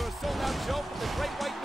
into a sold-out jump from the Great White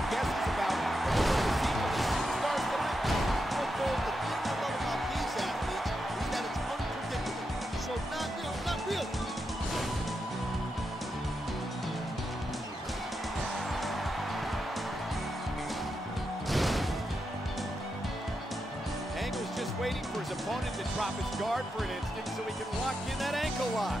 for his opponent to drop his guard for an instant so he can lock in that ankle lock.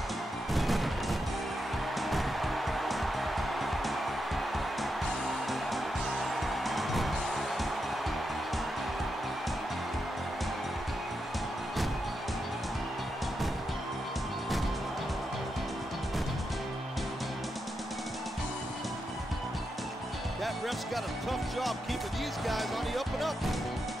Ref's got a tough job keeping these guys on the up and up.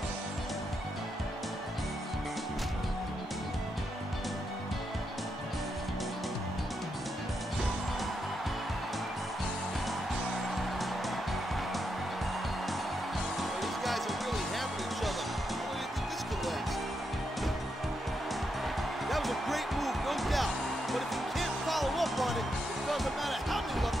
doesn't matter how many levels.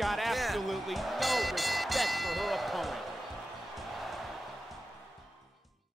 got absolutely yeah. no respect for her opponent.